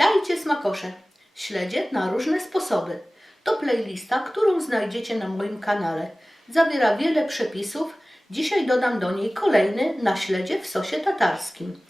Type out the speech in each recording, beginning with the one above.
Witajcie smakosze! Śledzie na różne sposoby. To playlista, którą znajdziecie na moim kanale. Zawiera wiele przepisów. Dzisiaj dodam do niej kolejny na śledzie w sosie tatarskim.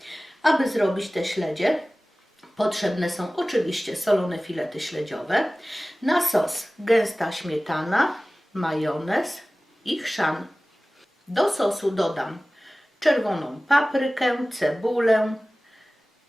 Aby zrobić te śledzie, potrzebne są oczywiście solone filety śledziowe, na sos gęsta śmietana, majonez i chrzan. Do sosu dodam czerwoną paprykę, cebulę,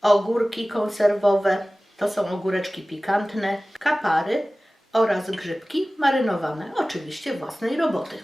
ogórki konserwowe, to są ogóreczki pikantne, kapary oraz grzybki marynowane, oczywiście własnej roboty.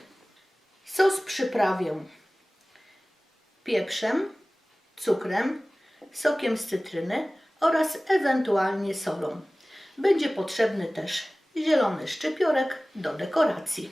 Sos przyprawię pieprzem, cukrem, sokiem z cytryny oraz ewentualnie solą. Będzie potrzebny też zielony szczypiorek do dekoracji.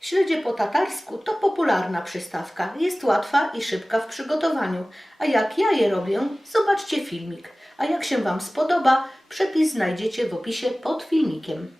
Śledzie po tatarsku to popularna przystawka. Jest łatwa i szybka w przygotowaniu. A jak ja je robię, zobaczcie filmik. A jak się Wam spodoba, przepis znajdziecie w opisie pod filmikiem.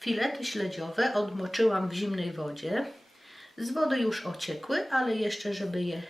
Filety śledziowe odmoczyłam w zimnej wodzie. Z wody już ociekły, ale jeszcze, żeby je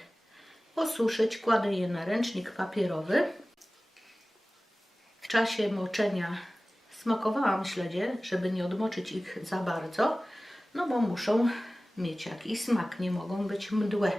osuszyć, kładę je na ręcznik papierowy. W czasie moczenia smakowałam śledzie, żeby nie odmoczyć ich za bardzo, no bo muszą mieć jakiś smak, nie mogą być mdłe.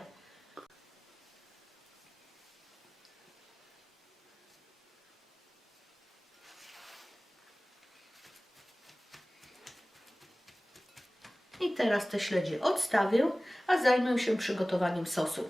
Teraz te śledzie odstawię, a zajmę się przygotowaniem sosu.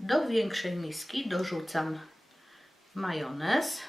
Do większej miski dorzucam majonez.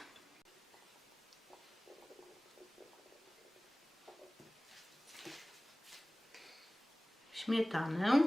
Śmietanę.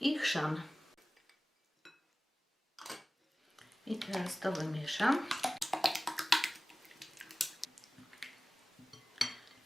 I chrzan. I teraz to wymieszam.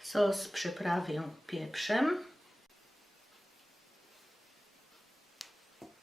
Sos przyprawię pieprzem.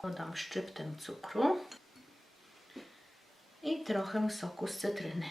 Dodam szczyptę cukru i trochę soku z cytryny.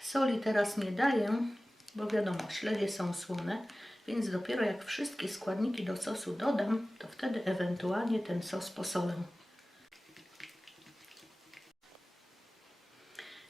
Soli teraz nie daję, bo wiadomo, śledzie są słone, więc dopiero jak wszystkie składniki do sosu dodam, to wtedy ewentualnie ten sos posolę.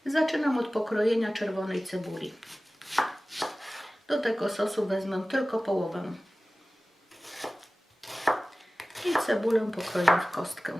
Zaczynam od pokrojenia czerwonej cebuli. Do tego sosu wezmę tylko połowę. I cebulę pokroję w kostkę.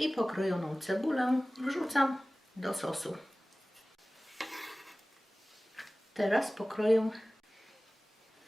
I pokrojoną cebulę wrzucam do sosu. Teraz pokroję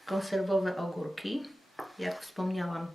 konserwowe ogórki. Jak wspomniałam,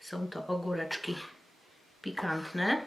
są to ogóreczki pikantne.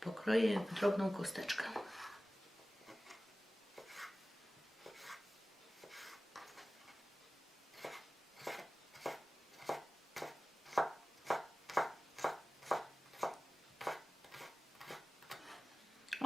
Pokroję w drobną kosteczkę.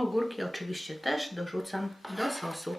Ogórki oczywiście też dorzucam do sosu.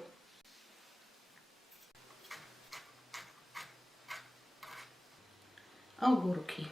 Ogórki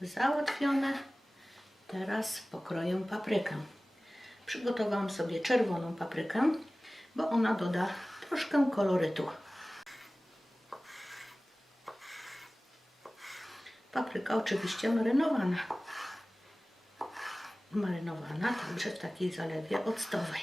załatwione. Teraz pokroję paprykę. Przygotowałam sobie czerwoną paprykę, bo ona doda troszkę kolorytu. Papryka oczywiście marynowana marynowana, także w takiej zalewie octowej.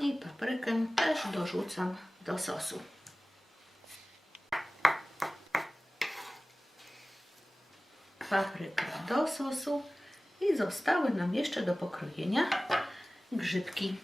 I paprykę też dorzucam do sosu. Papryka do sosu i zostały nam jeszcze do pokrojenia grzybki.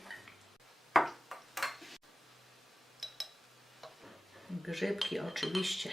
grzybki oczywiście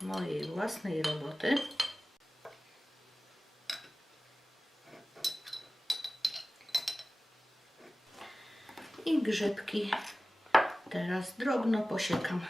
mojej własnej roboty. I grzybki teraz drobno posiekam.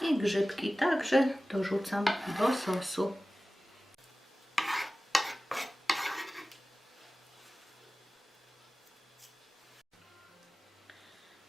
I grzybki także dorzucam do sosu.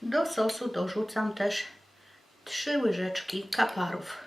Do sosu dorzucam też 3 łyżeczki kaparów.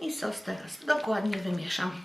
I sos teraz dokładnie wymieszam.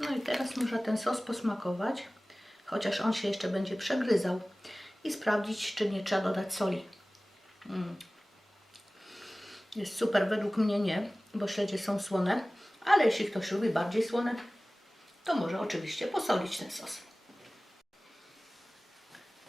No i teraz można ten sos posmakować, chociaż on się jeszcze będzie przegryzał i sprawdzić, czy nie trzeba dodać soli. Mm. Jest super, według mnie nie, bo śledzie są słone, ale jeśli ktoś lubi bardziej słone, to może oczywiście posolić ten sos.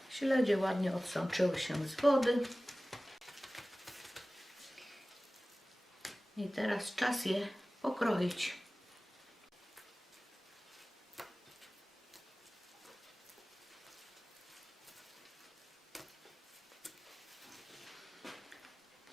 Śledzie ładnie odsączyły się z wody. I teraz czas je pokroić.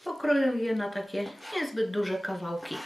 Pokroję je na takie niezbyt duże kawałki.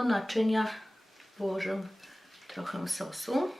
Dno naczynia włożę trochę sosu.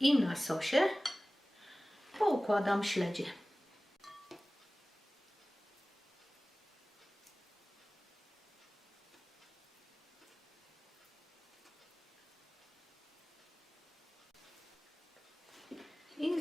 I na sosie poukładam śledzie.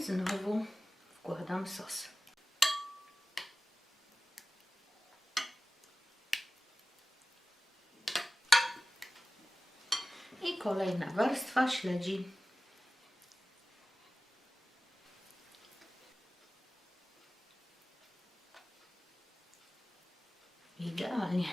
I znowu wkładam sos. I kolejna warstwa śledzi. Idealnie.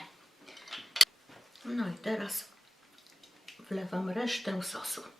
No i teraz wlewam resztę sosu.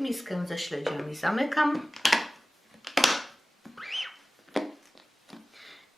Miskę ze śledziami zamykam.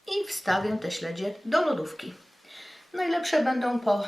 I wstawię te śledzie do lodówki. Najlepsze będą po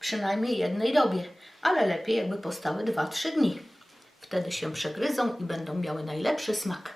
przynajmniej jednej dobie, ale lepiej jakby postały 2-3 dni. Wtedy się przegryzą i będą miały najlepszy smak.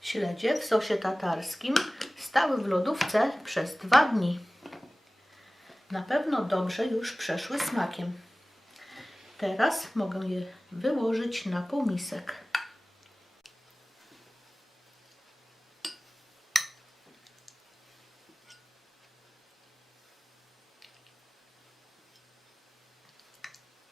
Śledzie w sosie tatarskim stały w lodówce przez 2 dni. Na pewno dobrze już przeszły smakiem. Teraz mogę je wyłożyć na półmisek.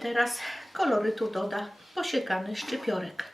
Teraz kolorytu doda posiekany szczypiorek.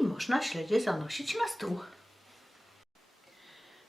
I można śledzie zanosić na stół.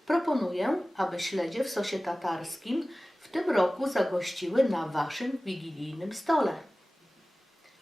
Proponuję, aby śledzie w sosie tatarskim w tym roku zagościły na Waszym wigilijnym stole.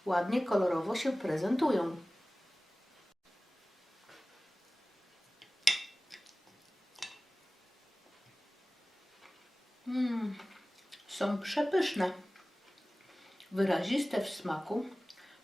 Ładnie kolorowo się prezentują. Mm, są przepyszne. Wyraziste w smaku,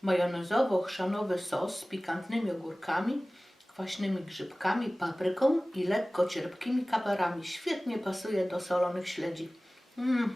majonezowo-chrzanowy sos z pikantnymi ogórkami, kwaśnymi grzybkami, papryką i lekko cierpkimi kaparami. Świetnie pasuje do solonych śledzi. Mm,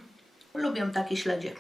lubię takie śledzie.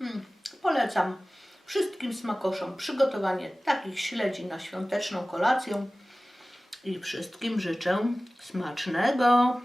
Mm, polecam wszystkim smakoszom przygotowanie takich śledzi na świąteczną kolację i wszystkim życzę smacznego.